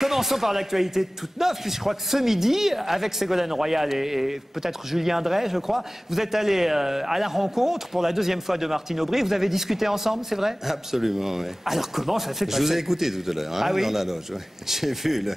Commençons par l'actualité toute neuve, puisque je crois que ce midi, avec Ségolène Royal et, et peut-être Julien Drey, je crois, vous êtes allé euh, à la rencontre pour la deuxième fois de Martine Aubry. Vous avez discuté ensemble, c'est vrai? Absolument, oui. Alors comment ça s'est Je passé? vous ai écouté tout à l'heure, hein, Ah oui dans la loge. ouais. J'ai vu le,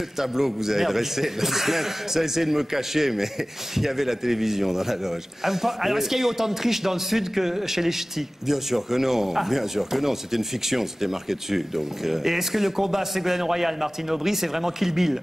le tableau que vous avez Merde. dressé. la semaine. Ça a essayé de me cacher, mais il y avait la télévision dans la loge. Ah, vous Alors est-ce qu'il y a eu autant de triches dans le Sud que chez les ch'tis? Bien sûr que non, bien sûr que non. C'était une fiction, c'était marqué dessus. Donc, euh, Et est-ce que le combat Ségolène Royal, Martine Aubry, c'est vraiment Kill Bill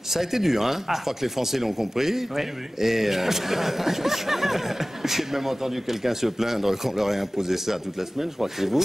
ça a été dur, hein. Ah. Je crois que les Français l'ont compris. Oui. Et euh, j'ai même entendu quelqu'un se plaindre qu'on leur ait imposé ça toute la semaine. Je crois que c'est vous.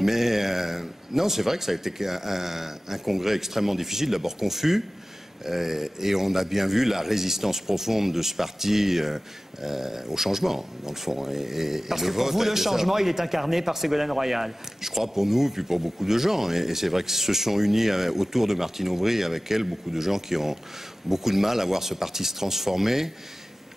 Mais euh, non, c'est vrai que ça a été un, un- un congrès extrêmement difficile, d'abord confus. Euh, et on a bien vu la résistance profonde de ce parti euh, euh, au changement, dans le fond. Et, et- et Parce le que pour vote vous, a le ça. changement, il est incarné par Ségolène Royal. Je crois pour nous, puis pour beaucoup de gens. Et, et c'est vrai que se sont unis autour de Martine Aubry, avec elle, beaucoup de gens qui ont beaucoup de mal à voir ce parti se transformer.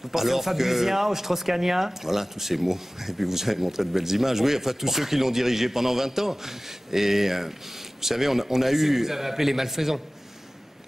Vous pensez Alors aux Fabusiens, aux Strauss-Kahniens? Voilà, tous ces mots. Et puis vous avez montré de belles images. Oui, enfin, tous ceux qui l'ont dirigé pendant 20 ans. Et euh, vous savez, on a, on a eu... Vous avez appelé les malfaisants.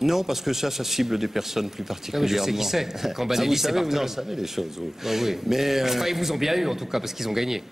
Non, parce que ça, ça cible des personnes plus particulièrement. je sais qui c'est. Quand Ah, Banelli, vous savez, vous en Barthelone. savez des choses. vous. Bah oui. Mais euh, Enfin, ils vous ont bien eu, en tout cas, parce qu'ils ont gagné.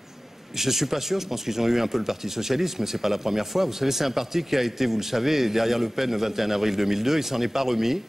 je suis pas sûr. Je pense qu'ils ont eu un peu le Parti socialiste, mais c'est pas la première fois. Vous savez, c'est un parti qui a été, vous le savez, derrière Le Pen le 21 avril 2002. Il s'en est pas remis.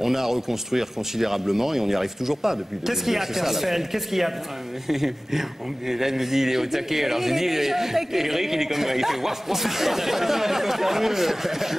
On a à reconstruire considérablement et on n'y arrive toujours pas depuis. Qu'est-ce qu'il y a, Kersfeld Qu'est-ce qu'il y a Là, il me dit il est au taquet. Alors au taquet. Eric, il est comme il fait waf waf.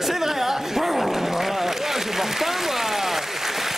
C'est vrai, hein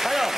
Alors,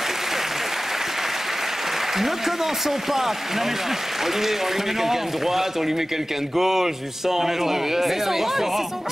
ne commençons pas. On lui met, on lui met quelqu'un de droite, on lui met quelqu'un de gauche, du centre. Son rôle, c'est son.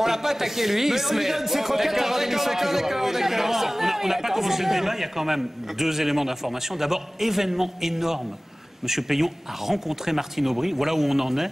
On l'a pas attaqué, lui. Mais il se on lui met- donne ses croquettes D'accord, avant d'accord, d'accord, On n'a pas commencé le débat, il y a quand même deux éléments d'information. D'abord, événement énorme. Monsieur Payon a rencontré Martine Aubry. Voilà où on en est.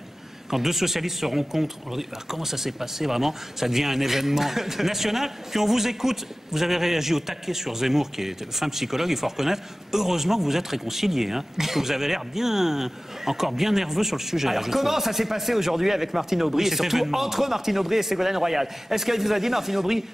Quand deux socialistes se rencontrent, on leur dit alors, comment ça s'est passé vraiment? Ça devient un événement national. Puis on vous écoute. Vous avez réagi au taquet sur Zemmour, qui est fin psychologue, il faut reconnaître. Heureusement que vous êtes réconciliés. Hein, parce que vous avez l'air bien, encore bien nerveux sur le sujet. Alors, comment trouve. ça s'est passé aujourd'hui avec Martine Aubry Oui, et surtout événement. entre Martine Aubry et Ségolène Royal? Est-ce qu'elle vous a dit, Martine Aubry,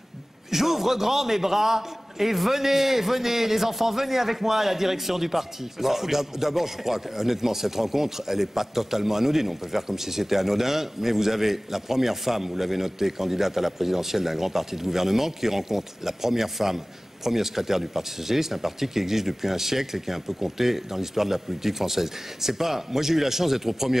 j'ouvre grand mes bras et venez, venez, les enfants, venez avec moi à la direction du parti Bon, D'abord, je crois que, honnêtement, cette rencontre, elle n'est pas totalement anodine. On peut faire comme si c'était anodin, mais vous avez la première femme, vous l'avez noté, candidate à la présidentielle d'un grand parti de gouvernement, qui rencontre la première femme, premier secrétaire du Parti socialiste, un parti qui existe depuis un siècle et qui est un peu compté dans l'histoire de la politique française. C'est pas. Moi, j'ai eu la chance d'être au premier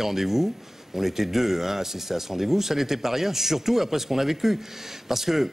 rendez-vous. On était deux hein, à assister à ce rendez-vous. Ça n'était pas rien, surtout après ce qu'on a vécu, parce que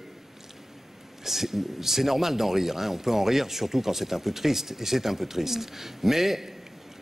c'est normal d'en rire. hein. On peut en rire, surtout quand c'est un peu triste. Et c'est un peu triste. Mais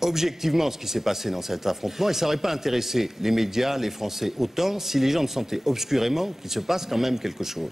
objectivement, ce qui s'est passé dans cet affrontement, et ça n'aurait pas intéressé les médias, les Français autant, si les gens ne sentaient obscurément qu'il se passe quand même quelque chose.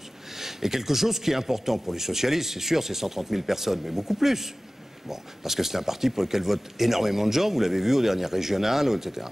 Et quelque chose qui est important pour les socialistes, c'est sûr, c'est 130 000 personnes, mais beaucoup plus. Bon, parce que c'est un parti pour lequel votent énormément de gens, vous l'avez vu aux dernières régionales, etc.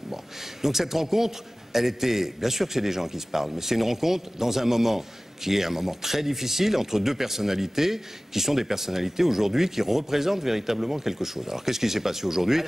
Donc cette rencontre, elle était, bien sûr que c'est des gens qui se parlent, mais c'est une rencontre dans un moment qui est un moment très difficile entre deux personnalités qui sont des personnalités aujourd'hui qui représentent véritablement quelque chose. Alors qu'est-ce qui s'est passé aujourd'hui?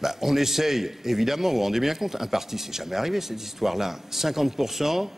Ben, On essaye, évidemment, vous vous rendez bien compte, un parti, c'est jamais arrivé cette histoire-là, 50%,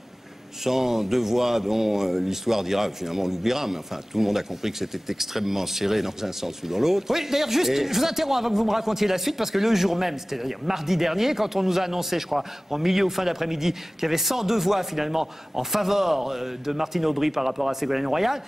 sans deux voix dont euh, l'histoire dira, finalement on l'oubliera, mais enfin tout le monde a compris que c'était extrêmement serré dans un sens ou dans l'autre. Oui, d'ailleurs, juste, Et- je vous interromps avant que vous me racontiez la suite, parce que le jour même, c'est-à-dire mardi dernier, quand on nous a annoncé, je crois, en milieu ou fin d'après-midi, qu'il y avait 102 voix finalement en faveur euh, de Martine Aubry par rapport à Ségolène Royal,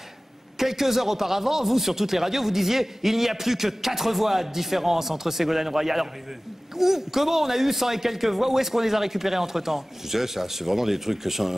quelques heures auparavant, vous, sur toutes les radios, vous disiez il n'y a plus que 4 voix de différence entre Ségolène Royal. Alors, où, comment on a eu 100 et quelques voix? Où est-ce qu'on les a récupérées entre-temps? Vous savez, ça, c'est vraiment des trucs que sont,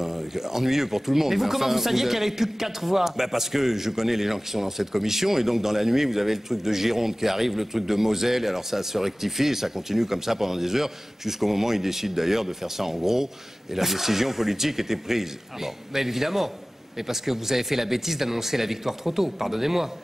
ennuyeux pour tout le monde. Mais vous, Mais comment enfin, vous saviez avez- qu'il n'y avait plus que 4 voix? Ben, parce que je connais les gens qui sont dans cette commission et donc dans la nuit vous avez le truc de Gironde qui arrive, le truc de Moselle et alors ça se rectifie et ça continue comme ça pendant des heures jusqu'au moment où ils décident d'ailleurs de faire ça en gros et la décision politique était prise. Bon. Mais évidemment. Mais parce que vous avez fait la bêtise d'annoncer la victoire trop tôt, pardonnez-moi.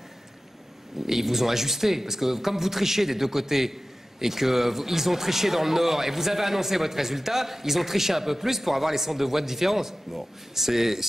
Et ils vous ont ajusté. Parce que comme vous trichez des deux côtés, et qu'ils ont triché dans le Nord, et vous avez annoncé votre résultat, ils ont triché un peu plus pour avoir les centres de voix de différence. Bon, c'est,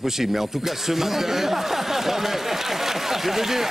possible, mais en tout cas ce matin. Non, mais, je veux dire,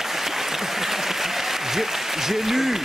j'ai lu.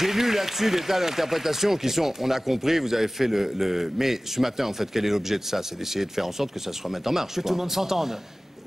J'ai lu là-dessus des tas d'interprétations qui sont, on a compris, vous avez fait le, le- Mais ce matin, en fait, quel est l'objet de ça? C'est d'essayer de faire en sorte que ça se remette en marche. Que quoi. tout le monde s'entende.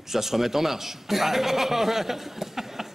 Que ça se remette en marche.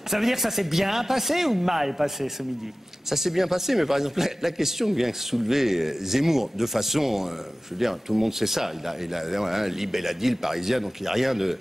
Ça veut dire que ça s'est bien passé ou mal passé ce midi? Ça s'est bien passé, mais par exemple, la, la question que vient soulever euh, Zemmour, de façon, euh, je veux dire, tout le monde sait ça, il a, il a hein, libellé la dit le parisien, donc il n'y a rien de...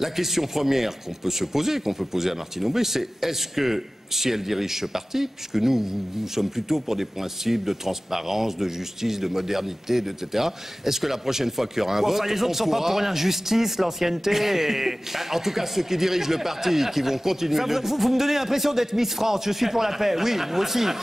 La question première qu'on peut se poser, qu'on peut poser à Martine Aubry, c'est est-ce que si elle dirige ce parti, puisque nous, nous sommes plutôt pour des principes de transparence, de justice, de modernité, de- etc., est-ce que la prochaine fois qu'il y aura un Ou vote, Enfin, les autres ne sont pas pour l'injustice, l'ancienneté. et- En tout cas, ceux qui dirigent le parti, qui vont continuer Enfin, de... vous, vous me donnez l'impression d'être Miss France. Je suis pour la paix. Oui, moi aussi.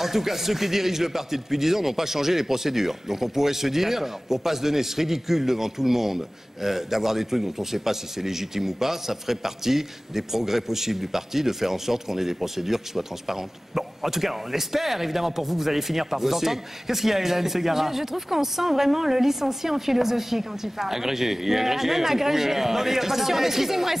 En tout cas, ceux qui dirigent le parti depuis 10 ans n'ont pas changé les procédures. Donc on pourrait se dire, pour pas se donner ce ridicule devant tout le monde, euh, d'avoir des trucs dont on ne sait pas si c'est légitime ou pas, ça ferait partie des progrès possibles du parti de faire en sorte qu'on ait des procédures qui soient transparentes. Bon, en tout cas, on l'espère, évidemment, pour vous, vous allez finir par vous, Vous entendre. Qu'est-ce qu'il y a, Hélène Ségara Je, je trouve qu'on sent vraiment le licencié en philosophie quand il parle. Agrégé, il est agrégé, Même euh, agrégé. oulala. Non, mais il y a pas de- Attention, excusez-moi, du,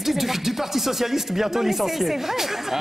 excusez-moi. du- du Parti Socialiste, bientôt Non, mais c'est licencié. c'est vrai. Euh,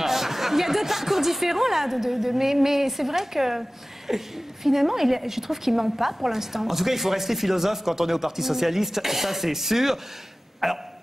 Il y a deux parcours différents là, de, de- de- mais, mais c'est vrai que finalement, il je trouve qu'il ment pas pour l'instant. En tout cas, il faut rester philosophe quand on est au Parti Socialiste, ça c'est sûr.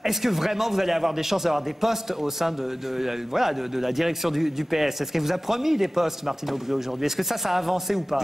Est-ce que vraiment vous allez avoir des chances d'avoir des postes au sein de, euh, voilà, de, la direction du, du PS Est-ce qu'elle vous a promis des postes, Martine Aubry, aujourd'hui? Est-ce que ça, ça a avancé ou pas?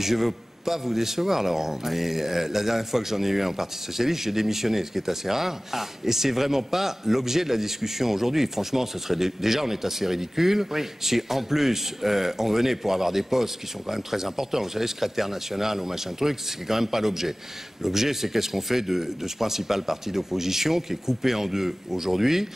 Pas vous décevoir, Laurent, mais euh, la dernière fois que j'en ai eu un au Parti Socialiste, j'ai démissionné, ce qui est assez rare. Ah. Et c'est vraiment pas l'objet de la discussion aujourd'hui. Franchement, ce serait dé- déjà, on est assez ridicule. Oui. Si en plus, euh, on venait pour avoir des postes qui sont quand même très importants, vous savez, secrétaire national ou machin truc, c'est quand même pas l'objet. L'objet, c'est qu'est-ce qu'on fait de, de ce principal parti d'opposition qui est coupé en deux aujourd'hui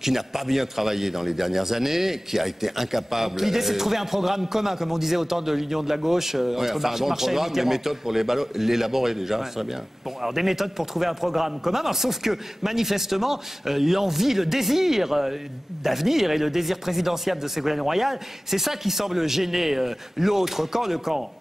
qui n'a pas bien travaillé dans les dernières années, qui a été incapable. L'idée, c'est de euh, trouver un programme commun, comme on disait au temps de l'Union de la gauche, euh, ouais, entre enfin, bon Marchais et programme, des méthodes pour l'élaborer déjà, Ouais. ce serait bien. Bon, alors des méthodes pour trouver un programme commun, alors, sauf que manifestement, euh, l'envie, le désir euh, d'avenir et le désir présidentiel de Ségolène Royal, c'est ça qui semble gêner l'autre camp, le camp.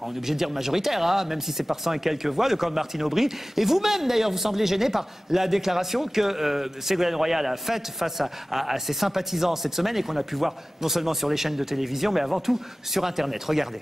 On est obligé de dire majoritaire, hein, même si c'est par cent et quelques voix, le camp de Martine Aubry. Et vous-même, d'ailleurs, vous semblez gêné par la déclaration que euh, Ségolène Royal a faite face à, ses sympathisants cette semaine et qu'on a pu voir non seulement sur les chaînes de télévision, mais avant tout sur Internet. Regardez.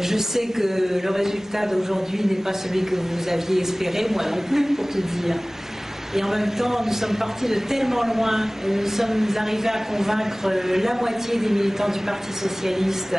Je sais que le résultat d'aujourd'hui n'est pas celui que vous aviez espéré, moi non plus, pour te dire. Et en même temps, nous sommes partis de tellement loin, nous sommes arrivés à convaincre euh, la moitié des militants du Parti socialiste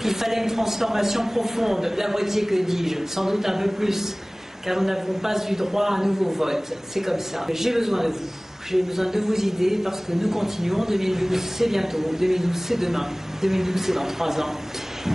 qu'il fallait une transformation profonde. La moitié, que dis-je Sans doute un peu plus, car nous n'avons pas eu droit à un nouveau vote. C'est comme ça. J'ai besoin de vous. J'ai besoin de vos idées parce que nous continuons. 2012, c'est bientôt. 2012, c'est demain. 2012, c'est dans trois ans.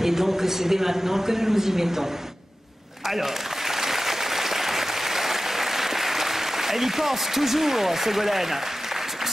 Et donc, c'est dès maintenant que nous nous y mettons. Alors. Elle y pense toujours, Ségolène.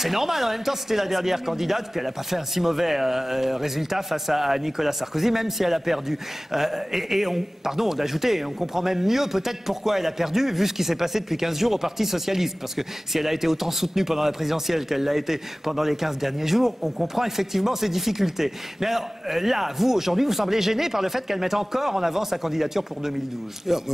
C'est normal, en même temps, c'était la dernière candidate, puis elle n'a pas fait un si mauvais euh, euh, résultat face à, Nicolas Sarkozy, même si elle a perdu. Euh, et, et on, pardon, d'ajouter, on comprend même mieux peut-être pourquoi elle a perdu, vu ce qui s'est passé depuis 15 jours au Parti Socialiste. Parce que si elle a été autant soutenue pendant la présidentielle qu'elle l'a été pendant les 15 derniers jours, on comprend effectivement ses difficultés. Mais alors, euh, là, vous, aujourd'hui, vous semblez gêné par le fait qu'elle mette encore en avant sa candidature pour 2012. Non, mais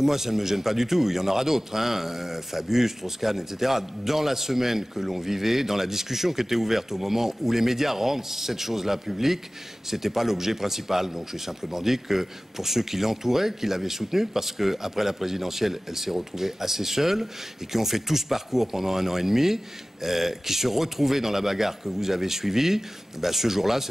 moi, ça ne me gêne pas du tout. Il y en aura d'autres, hein. Fabius, Strauss-Kahn, etc. Dans la semaine que l'on vivait, dans la discussion qui était ouverte au moment où les médias rendent cette chose-là publique, c'était pas l'objet principal. Donc, j'ai simplement dit que pour ceux qui l'entouraient, qui l'avaient soutenue, parce que après la présidentielle, elle s'est retrouvée assez seule et qui ont fait tout ce parcours pendant un an et demi. euh, qui se retrouvaient dans la bagarre que vous avez suivie, ben, ce jour-là, ce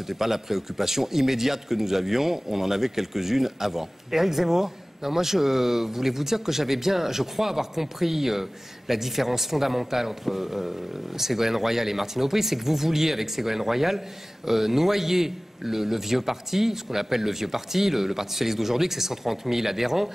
n'était pas la préoccupation immédiate que nous avions, on en avait quelques-unes avant. Éric Zemmour Non, moi, je voulais vous dire que j'avais bien, je crois avoir compris euh, la différence fondamentale entre euh, Ségolène Royal et Martine Aubry, c'est que vous vouliez, avec Ségolène Royal, euh, noyer le, vieux parti, ce qu'on appelle le vieux parti, le, Parti socialiste d'aujourd'hui, que c'est 130 000 adhérents,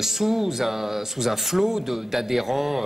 sous, un, sous un flot d'adhérents,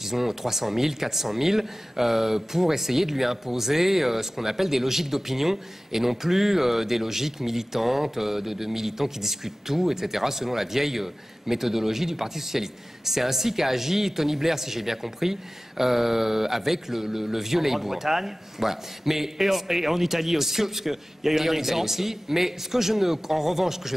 disons 300 000, 400 000, euh, pour essayer de lui imposer euh, ce qu'on appelle des logiques d'opinion et non plus euh, des logiques militantes, euh, de, de militants qui discutent tout, etc., selon la vieille méthodologie du Parti socialiste. C'est ainsi qu'a agi Tony Blair, si j'ai bien compris, euh, avec le, le- le vieux en Labour. Grande-Bretagne. Voilà. Mais Et en, et en Italie aussi, que- puisqu'il y a eu et un en Italie exemple. aussi. Mais ce que je ne, en revanche, ce que je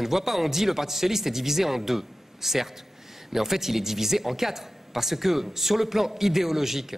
ne vois pas, on dit le Parti socialiste est divisé en deux, certes, mais en fait, il est divisé en quatre, parce que sur le plan idéologique,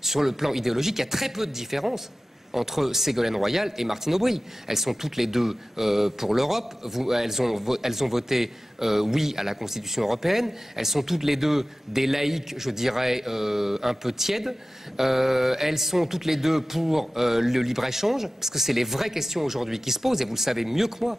sur le plan idéologique, il y a très peu de différence entre Ségolène Royal et Martine Aubry. Elles sont toutes les deux euh, pour l'Europe. Elles ont, voté euh, oui à la Constitution européenne. Elles sont toutes les deux des laïcs, je dirais, euh, un peu tièdes. Elles sont toutes les deux pour le libre-échange, parce que c'est les vraies questions aujourd'hui qui se posent, et vous le savez mieux que moi.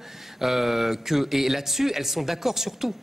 et là-dessus, elles sont d'accord sur tout.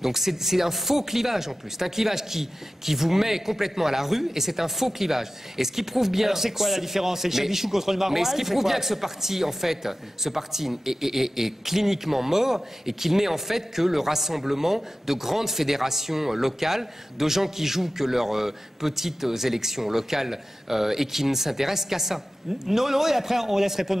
Donc c'est un faux clivage en plus. C'est un clivage qui, qui vous met complètement à la rue et c'est un faux clivage. Et ce qui prouve bien. Alors, c'est quoi la ce- différence? C'est Chabichou contre le Maroilles Mais ce qui prouve bien que ce parti, en fait, ce parti est, est- est- est cliniquement mort et qu'il n'est en fait que le rassemblement de grandes fédérations locales, de gens qui jouent que leurs euh, petites élections locales euh, et qui ne s'intéressent qu'à ça. Nolo, et après, on laisse répondre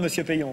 Monsieur Payon.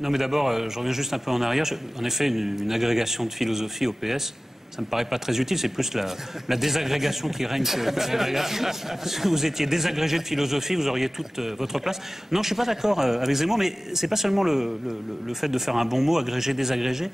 Non, mais d'abord, euh, je reviens juste un peu en arrière. Je- en effet, une, une agrégation de philosophie au PS, ça me paraît pas très utile. C'est plus la, la désagrégation qui règne que. Si vous étiez désagrégé de philosophie, vous auriez toute euh, votre place. Non, je suis pas d'accord euh, avec Zemmour, mais c'est pas seulement le, le- le- le fait de faire un bon mot, agrégé, désagrégé.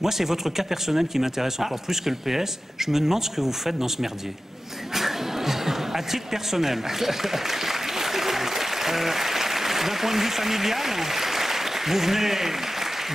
Moi, c'est votre cas personnel qui m'intéresse encore plus que le PS. Je me demande ce que vous faites dans ce merdier. À titre personnel. Euh, D'un point de vue familial, vous venez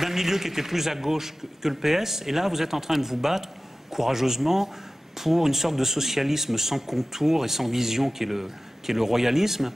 d'un milieu qui était plus à gauche que, que le PS, et là, vous êtes en train de vous battre courageusement pour une sorte de socialisme sans contour et sans vision qui est le, qui est le royalisme.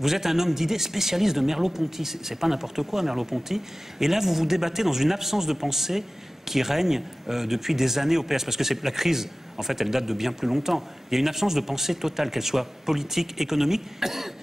Vous êtes un homme d'idées spécialiste de Merleau-Ponty. C'est pas n'importe quoi, Merleau-Ponty. Et là, vous vous débattez dans une absence de pensée qui règne euh, depuis des années au PS. Parce que la crise, en fait, elle date de bien plus longtemps. Il y a une absence de pensée totale, qu'elle soit politique, économique.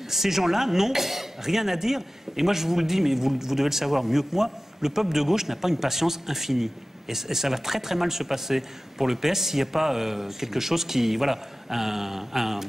Ces gens-là n'ont rien à dire. Et moi, je vous le dis, mais vous, vous devez le savoir mieux que moi, le peuple de gauche n'a pas une patience infinie. Et, ça va très très mal se passer pour le PS s'il n'y a pas euh, quelque chose qui. Voilà, un- un-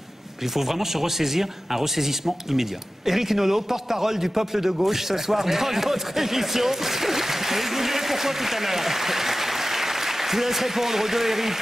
il faut vraiment se ressaisir, un ressaisissement immédiat. Éric Nolot, porte-parole du peuple de gauche ce soir dans notre émission. Et vous dirai pourquoi tout à l'heure. Je vous laisse répondre aux deux, Éric.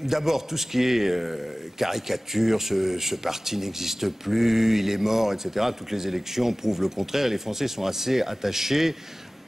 D'abord, tout ce qui est euh, caricature, ce, ce parti n'existe plus, il est mort, etc. Toutes les élections prouvent le contraire. et Les Français sont assez attachés,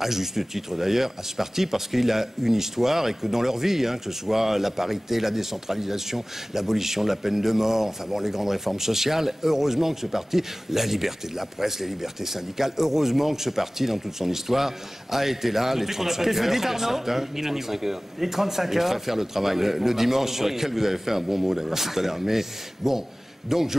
à juste titre d'ailleurs, à ce parti parce qu'il a une histoire et que dans leur vie, hein, que ce soit la parité, la décentralisation, l'abolition de la peine de mort, enfin bon, les grandes réformes sociales, heureusement que ce parti, la liberté de la presse, les libertés syndicales, heureusement que ce parti, dans toute son histoire, a été là. Les Notez qu'on a 35 pas Qu'est-ce que vous heures, l'autre. 35 heures. Les 35 Et je heures. préfère le travail le, bon, le bah, dimanche c'est sur vrai. lequel vous avez fait un bon mot d'ailleurs tout à l'heure. Mais bon, donc je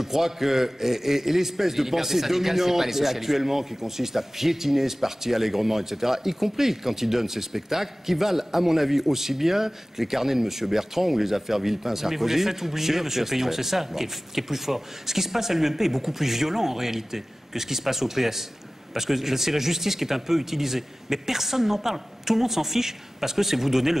crois que et, et- et l'espèce Les de pensée dominante et actuellement qui consiste à piétiner ce parti allègrement, etc., y compris quand il donne ses spectacles, qui valent à mon avis aussi bien que les carnets de M. Bertrand ou les affaires Villepin-Sarkozy. Mais vous les faites oublier, M. Payon, c'est ça Bon. qui, est, qui est plus fort. Ce qui se passe à l'UMP est beaucoup plus violent en réalité que ce qui se passe au PS. Parce que c'est la justice qui est un peu utilisée. Mais personne n'en parle. Tout le monde s'en fiche parce que c'est vous donner le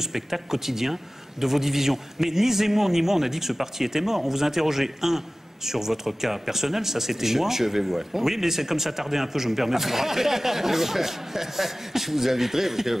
spectacle quotidien de vos divisions. Mais ni Zemmour ni moi, on a dit que ce parti était mort. On vous a interrogé, un, sur votre cas personnel, ça c'était moi. je vais vous répondre. Oui, mais c'est comme ça tardait un peu, je me permets de vous le rappeler. je vous inviterai. Parce que...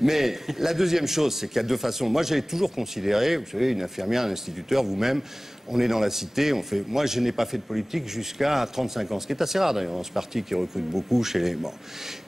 Mais la deuxième chose, c'est qu'il y a deux façons. Moi, j'ai toujours considéré, vous savez, une infirmière, un instituteur, vous-même, on est dans la cité, on fait. Moi, je n'ai pas fait de politique jusqu'à 35 ans, ce qui est assez rare d'ailleurs dans ce parti qui recrute beaucoup chez les morts.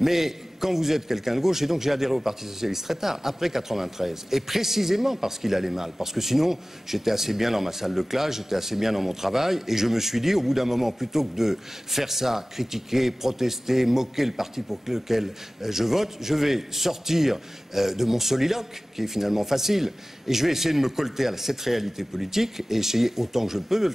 Mais quand vous êtes quelqu'un de gauche, et donc j'ai adhéré au Parti socialiste très tard, après 93, et précisément parce qu'il allait mal, parce que sinon j'étais assez bien dans ma salle de classe, j'étais assez bien dans mon travail, et je me suis dit, au bout d'un moment, plutôt que de faire ça, critiquer, protester, moquer le parti pour lequel euh, je vote, je vais sortir euh, de mon soliloque, qui est finalement facile, et je vais essayer de me colter à cette réalité politique et essayer autant que je peux de le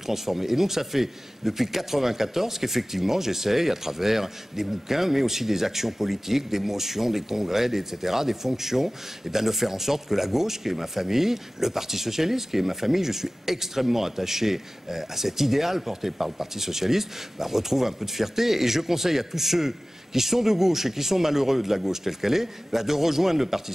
transformer. Et donc ça fait depuis 94 qu'effectivement j'essaye, à travers des bouquins, mais aussi des actions politiques, des motions, des congrès, des- etc., des fonctions, et bien de faire en sorte que la gauche, qui est ma famille, le Parti socialiste, qui est ma famille, je suis extrêmement attaché euh, à cet idéal porté par le Parti socialiste, ben, retrouve un peu de fierté. Et je conseille à tous ceux qui sont de gauche et qui sont malheureux de la gauche telle qu'elle est, bah, de rejoindre le Parti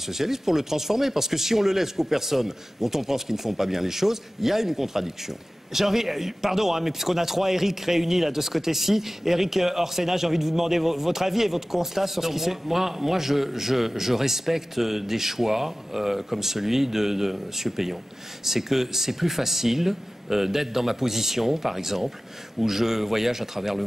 socialiste pour le transformer. Parce que si on le laisse qu'aux personnes dont on pense qu'ils ne font pas bien les choses, il y a une contradiction. J'ai envie, euh, pardon, hein, mais puisqu'on a trois Eric réunis là de ce côté-ci, Eric euh, Orsena, j'ai envie de vous demander vo- votre avis et votre constat sur ce qui s'est. moi, moi, moi, je, je- je respecte euh, des choix euh, comme celui de, de M. Payon. C'est que c'est plus facile euh, d'être dans ma position, par exemple, où je voyage à travers le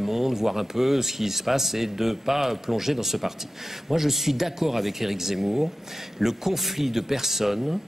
monde, voir un peu ce qui se passe et de ne pas plonger dans ce parti. Moi, je suis d'accord avec Éric Zemmour. Le conflit de personnes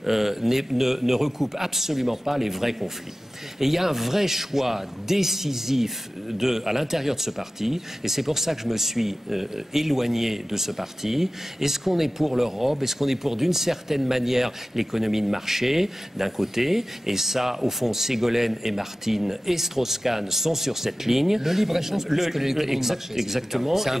euh, ne recoupe absolument pas les vrais conflits. Et il y a un vrai choix décisif de, à l'intérieur de ce parti, et c'est pour ça que je me suis euh, éloigné de ce parti. Est-ce qu'on est pour l'Europe? Est-ce qu'on est pour, d'une certaine manière, l'économie de marché, d'un côté? Et ça, au fond, Ségolène et Martine et Strauss-Kahn sont sur cette ligne. Le libre-échange plus Le- que l'économie de marché, Exactement. C'est un et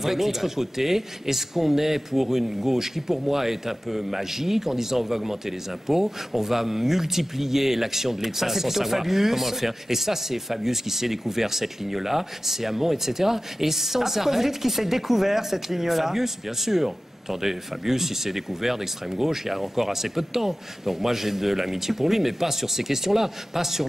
vrai de l'autre côté, est-ce qu'on est pour une gauche qui, pour moi, est un peu magique en disant on va augmenter les impôts, on va multiplier l'action de l'État sans savoir Fabius. comment le faire Et ça, c'est Fabius qui s'est découvert cette ligne-là, c'est Hamon, etc. Et sans Ah, pourquoi vous arrêt. dites qu'il s'est découvert cette ligne-là Fabius, bien sûr. Attendez, Fabius, il s'est découvert d'extrême gauche il y a encore assez peu de temps. Donc moi, j'ai de l'amitié pour lui, mais pas sur ces questions-là, pas sur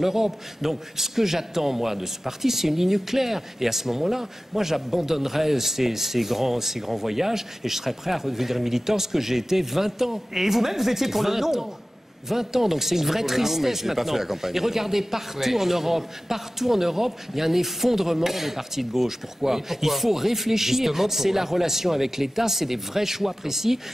l'Europe. Donc ce que j'attends, moi, de ce parti, c'est une ligne claire. Et à ce moment-là, moi, j'abandonnerai ces, ces grands, ces grands voyages et je serai prêt à redevenir militant, ce que j'ai été 20 ans. Et vous-même, vous étiez pour le 20 non. ans. 20 ans, donc c'est une vraie tristesse maintenant. campagne. Et regardez partout en Europe, partout en Europe, il y a un effondrement des partis de gauche. Pourquoi, Oui, pourquoi Il faut réfléchir. C'est la relation avec l'État, c'est des vrais choix précis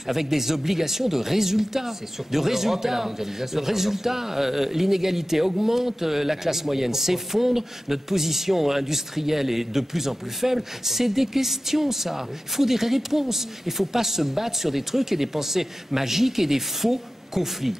avec des obligations de résultats. De résultats. De résultats. euh, L'inégalité augmente, euh, Ah la classe moyenne s'effondre, notre position industrielle est de plus en plus faible. C'est des questions, ça. Il faut des réponses. Il ne faut pas se battre sur des trucs et des pensées magiques et des faux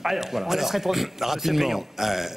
Alors, on laisse répondre. Monsieur Rapidement, euh,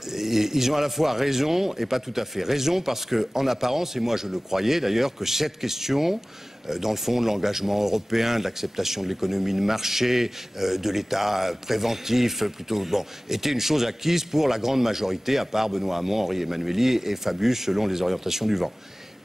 ils ont à la fois raison et pas tout à fait. Raison parce que, en apparence, et moi je le croyais d'ailleurs, que cette question, euh, dans le fond de l'engagement européen, de l'acceptation de l'économie de marché, euh, de l'État préventif, plutôt, bon, était une chose acquise pour la grande majorité, à part Benoît Hamon, Henri Emmanueli et Fabius, selon les orientations du vent.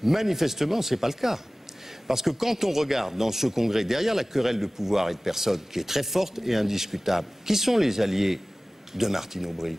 Manifestement, c'est pas le cas. Parce que quand on regarde dans ce congrès, derrière la querelle de pouvoir et de personnes, qui est très forte et indiscutable, qui sont les alliés de Martine Aubry?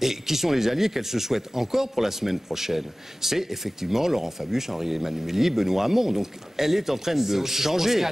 Et qui sont les alliés qu'elle se souhaite encore pour la semaine prochaine? C'est effectivement Laurent Fabius, Henri Emmanueli, Benoît Hamon. Donc elle est en train de changer.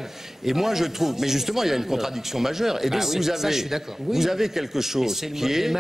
Et moi je trouve, mais justement il y a une contradiction majeure. Et donc Ah oui, vous, ça, avez, je suis d'accord. vous avez quelque chose est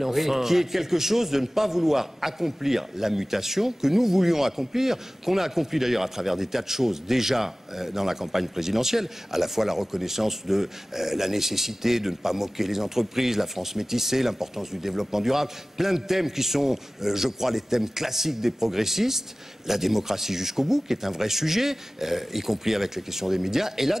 enfin. qui est quelque chose de ne pas vouloir accomplir la mutation que nous voulions accomplir, qu'on a accompli d'ailleurs à travers des tas de choses déjà euh, dans la campagne présidentielle, à la fois la reconnaissance de euh, la nécessité de ne pas moquer les entreprises, la France métissée, l'importance du développement durable, plein de thèmes qui sont, euh, je crois, les thèmes classiques des progressistes, la démocratie jusqu'au bout, qui est un vrai sujet, euh, y compris avec les questions des médias, et là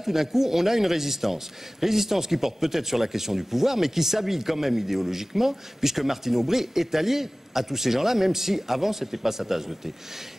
tout d'un coup on a une résistance. Résistance qui porte peut-être sur la question du pouvoir, mais qui s'habille quand même idéologiquement, puisque Martine Aubry est alliée à tous ces gens-là, même si avant c'était pas sa tasse de thé.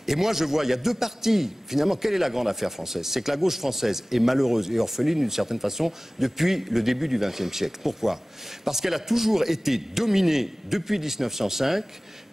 Et moi je vois, il y a deux partis. Finalement, quelle est la grande affaire française? C'est que la gauche française est malheureuse et orpheline d'une certaine façon depuis le début du XXe siècle. Pourquoi? Parce qu'elle a toujours été dominée depuis 1905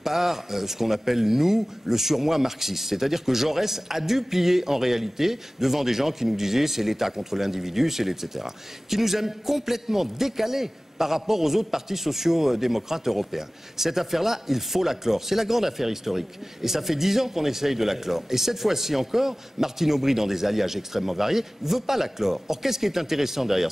par euh, ce qu'on appelle, nous, le surmoi marxiste. C'est-à-dire que Jaurès a dû plier en réalité devant des gens qui nous disaient c'est l'État contre l'individu, c'est etc. Qui nous a complètement décalés par rapport aux autres partis sociaux-démocrates européens. Cette affaire-là, il faut la clore. C'est la grande affaire historique. Et ça fait dix ans qu'on essaye de la clore. Et cette fois-ci encore, Martine Aubry, dans des alliages extrêmement variés, ne veut pas la clore. Or, qu'est-ce qui est intéressant derrière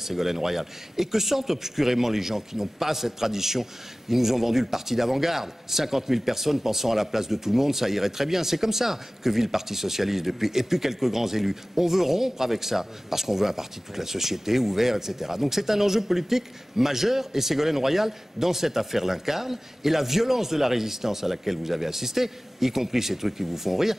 Ségolène Royal? Et que sentent obscurément les gens qui n'ont pas cette tradition Ils nous ont vendu le parti d'avant-garde. 50 000 personnes pensant à la place de tout le monde, ça irait très bien. C'est comme ça que vit le Parti Socialiste depuis. Et puis quelques grands élus. On veut rompre avec ça, parce qu'on veut un parti de toute la société, ouvert, etc. Donc c'est un enjeu politique majeur, et Ségolène Royal, dans cette affaire, l'incarne. Et la violence de la résistance à laquelle vous avez assisté, y compris ces trucs qui vous font rire,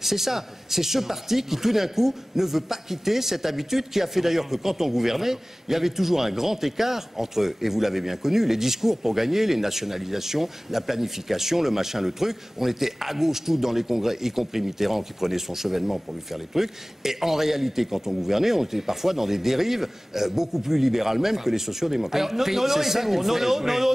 c'est ça. C'est ce parti qui, tout d'un coup, ne veut pas quitter cette habitude qui a fait d'ailleurs que quand on gouvernait, il y avait toujours un grand écart entre, et vous l'avez bien connu, les discours pour gagner, les nationalisations, la planification, le machin, le truc. On était à gauche tous dans les congrès, y compris Mitterrand qui prenait son chevènement pour lui faire les trucs. Et en réalité, quand on gouvernait, on était parfois dans des dérives euh, beaucoup plus libérales même que les sociaux-démocrates. Alors, no- pays, Nono c'est et ça Zemmour. qu'il faut Nono, Oui, Nono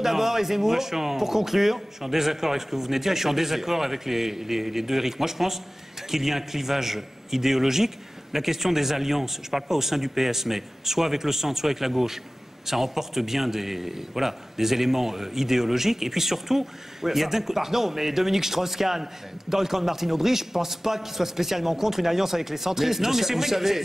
d'abord non. et Zemmour, pour conclure. Je suis en désaccord avec ce que vous venez de dire et je suis en désaccord avec les, les- deux Eric. Moi, je pense qu'il y a un clivage idéologique. La question des alliances, je ne parle pas au sein du PS, mais soit avec le centre, soit avec la gauche, ça emporte bien des, voilà, des éléments euh, idéologiques. Et puis surtout, Oui, il y a enfin, pardon, mais Dominique Strauss-Kahn, dans le camp de Martine Aubry, je ne pense pas qu'il soit spécialement contre une alliance avec les centristes. Non, mais c'est vous vrai savez,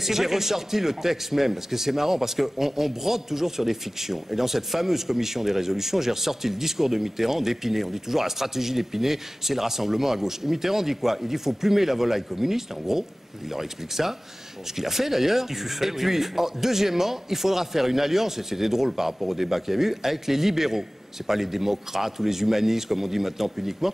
j'ai ressorti le texte même, parce que c'est marrant, parce qu'on on brode toujours sur des fictions. Et dans cette fameuse commission des résolutions, j'ai ressorti le discours de Mitterrand d'Épinay. On dit toujours la stratégie d'Épinay, c'est le rassemblement à gauche. Et Mitterrand dit quoi? Il dit qu'il faut plumer la volaille communiste, en gros. Il leur explique ça, ce qu'il a fait d'ailleurs. et puis, en deuxièmement, il faudra faire une alliance, et c'était drôle par rapport au débat qu'il y a eu, avec les libéraux. c'est pas les démocrates ou les humanistes, comme on dit maintenant publiquement,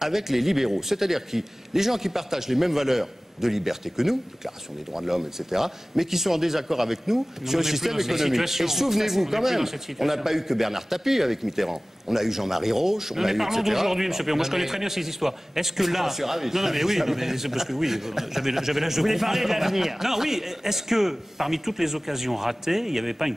avec les libéraux. C'est-à-dire qui, les gens qui partagent les mêmes valeurs de liberté que nous, Déclaration des droits de l'homme, etc., mais qui sont en désaccord avec nous Non, sur le système économique. situation. Et souvenez-vous quand même, on n'a pas eu que Bernard Tapie avec Mitterrand. On a eu Jean-Marie Roche, on Non, a mais eu parlons d'aujourd'hui, M. Péon. Moi, je connais mais- très bien ces histoires. Est-ce que là. Je suis ravi. Non, non, mais oui, non, mais c'est parce que oui, j'avais l'âge de Vous voulez parler de l'avenir Non, oui. Est-ce que parmi toutes les occasions ratées, il n'y avait pas une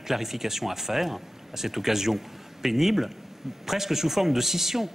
clarification à faire à cette occasion pénible, presque sous forme de scission?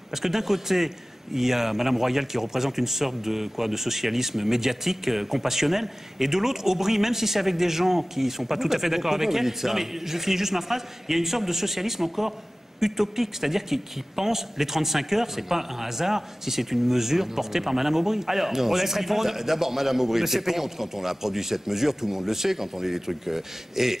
Parce que d'un côté, il y a Madame Royal qui représente une sorte de, quoi, de socialisme médiatique, euh, compassionnel, et de l'autre, Aubry, même si c'est avec des gens qui ne sont pas tout à fait d'accord avec elle. Non, mais je finis juste ma phrase. Il y a une sorte de socialisme encore utopique, c'est-à-dire qui, qui pense les 35 heures, c'est pas un hasard si c'est une mesure portée par Madame Aubry. Alors, Non, on laisse répondre. D'a- D'abord, Madame Aubry était contre quand on a produit cette mesure, tout le monde le sait, quand on lit des trucs. euh, et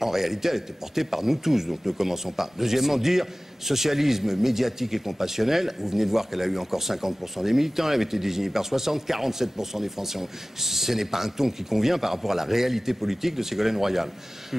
en réalité, elle était portée par nous tous, donc ne commençons pas. Deuxièmement, dire socialisme médiatique et compassionnel, vous venez de voir qu'elle a eu encore 50% des militants, elle avait été désignée par 60, 47% des Français. Ce n'est pas un ton qui convient par rapport à la réalité politique de Ségolène Royal.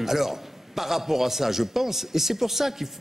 Alors, par rapport à ça, je pense, et c'est pour ça qu'il faut.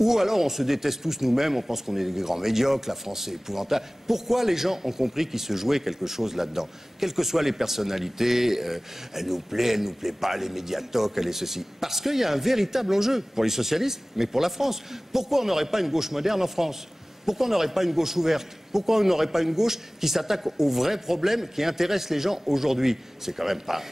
Ou alors on se déteste tous nous-mêmes, on pense qu'on est des grands médiocres, la France est épouvantable. Pourquoi les gens ont compris qu'il se jouait quelque chose là-dedans? Quelles que soient les personnalités, euh, elle nous plaît, elle nous plaît pas, les médiatoques, elle est ceci. Parce qu'il y a un véritable enjeu pour les socialistes, mais pour la France. Pourquoi on n'aurait pas une gauche moderne en France? Pourquoi on n'aurait pas une gauche ouverte? Pourquoi on n'aurait pas une gauche qui s'attaque aux vrais problèmes qui intéressent les gens aujourd'hui? C'est quand même pas,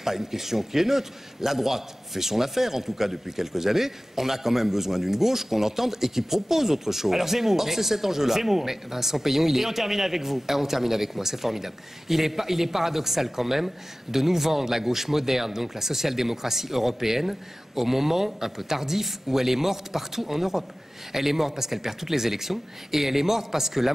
pas une question qui est neutre. La droite fait son affaire, en tout cas depuis quelques années. On a quand même besoin d'une gauche qu'on entende et qui propose autre chose. Alors, Zemmour. Or, c'est cet enjeu-là. Zemmour. Mais Vincent Payon, il est. Et on termine avec vous. Ah, on termine avec moi, c'est formidable. Il est, il est paradoxal quand même de nous vendre la gauche moderne, donc la social-démocratie européenne, au moment un peu tardif où elle est morte partout en Europe. Elle est morte parce qu'elle perd toutes les élections et elle est morte parce que la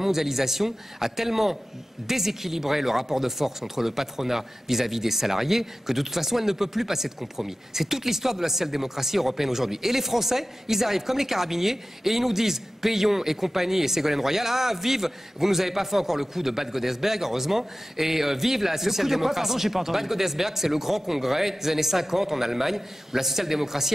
mondialisation a tellement déséquilibré le rapport de force entre le patronat vis-à-vis des salariés que de toute façon elle ne peut plus passer de compromis. C'est toute l'histoire de la social-démocratie européenne aujourd'hui. Et les Français, ils arrivent comme les carabiniers et ils nous disent Payon et compagnie et Ségolène Royal, ah vive, vous nous avez pas fait encore le coup de Bad Godesberg, heureusement, et euh, vive la social-démocratie. Bad Godesberg, c'est le grand congrès des années 50 en Allemagne où la social-démocratie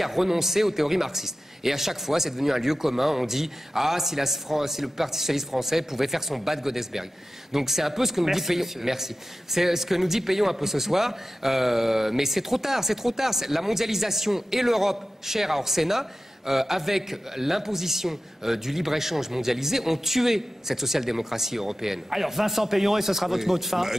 a renoncé aux théories marxistes. Et à chaque fois, c'est devenu un lieu commun. On dit ah si, la Fran- si le Parti socialiste français pouvait faire son Bad Godesberg. Donc c'est un peu ce que nous Merci, dit Payon. monsieur. Merci. C'est ce que nous dit Payon un peu ce soir. Euh, mais c'est trop tard, c'est trop tard. La mondialisation et l'Europe, chère à Orsena, euh, avec l'imposition euh, du libre-échange mondialisé, ont tué cette social-démocratie européenne. Alors, Vincent Payon, et ce sera votre mot de fin. Euh,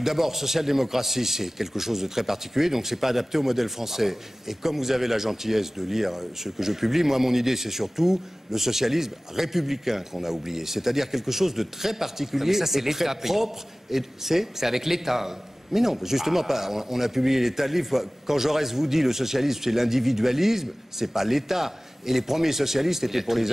D'abord, social-démocratie, c'est quelque chose de très particulier, donc c'est pas adapté au modèle français. Et comme vous avez la gentillesse de lire euh, ce que je publie, moi, mon idée, c'est surtout le socialisme républicain qu'on a oublié. C'est-à-dire quelque chose de très mais particulier ça, c'est et l'État, très propre. Et c'est C'est avec l'État. Mais non, justement pas. On, a publié de livres. Quand Jaurès vous dit le socialisme, c'est l'individualisme, c'est pas l'État. Et les premiers socialistes étaient pour les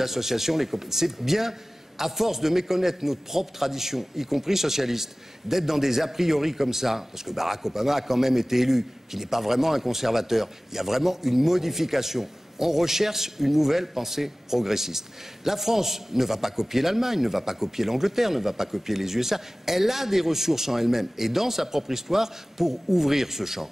associations, les C'est bien, à force de méconnaître notre propre tradition, y compris socialiste, d'être dans des a priori comme ça, parce que Barack Obama a quand même été élu, qui n'est pas vraiment un conservateur. Il y a vraiment une modification. On recherche une nouvelle pensée progressiste. La France ne va pas copier l'Allemagne, ne va pas copier l'Angleterre, ne va pas copier les USA. Elle a des ressources en elle-même et dans sa propre histoire pour ouvrir ce champ.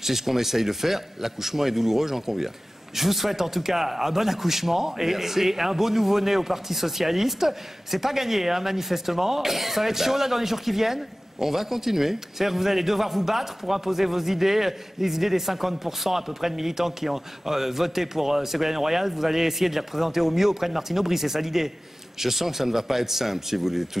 C'est ce qu'on essaye de faire. L'accouchement est douloureux, j'en conviens. Je vous souhaite en tout cas un bon accouchement et, et un beau nouveau-né au Parti Socialiste. C'est pas gagné, hein, manifestement. Ça va être chaud là dans les jours qui viennent? On va continuer. C'est-à-dire que vous allez devoir vous battre pour imposer vos idées, les idées des 50% à peu près de militants qui ont euh, voté pour euh, Ségolène Royal. Vous allez essayer de les représenter au mieux auprès de Martine Aubry, c'est ça l'idée? Je sens que ça ne va pas être simple, si vous voulez tout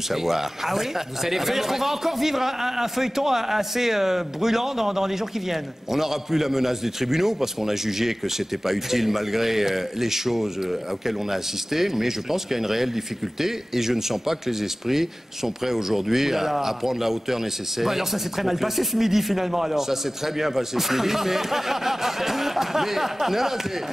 savoir. Ah oui? Vous allez C'est-à-dire vraiment- qu'on va encore vivre un, feuilleton assez euh, brûlant dans, dans les jours qui viennent. On n'aura plus la menace des tribunaux parce qu'on a jugé que c'était pas utile malgré euh, les choses auxquelles on a assisté. Mais je pense qu'il y a une réelle difficulté et je ne sens pas que les esprits sont prêts aujourd'hui à prendre la hauteur nécessaire. Bon, alors ça s'est très mal que- passé ce midi finalement alors. Ça s'est très bien passé ce midi, mais, mais non, non,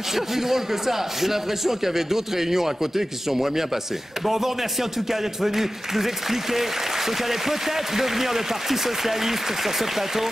c'est- plus drôle que ça. J'ai l'impression qu'il y avait d'autres réunions à côté qui se sont moins bien passées. Bon, on vous remercie en tout cas d'être venu nous expliquer ce qu'allait peut-être devenir le Parti Socialiste sur ce plateau.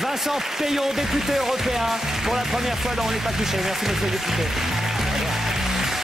Vincent Payon, député européen, pour la première fois dans On n'est pas touché. Merci, monsieur le député.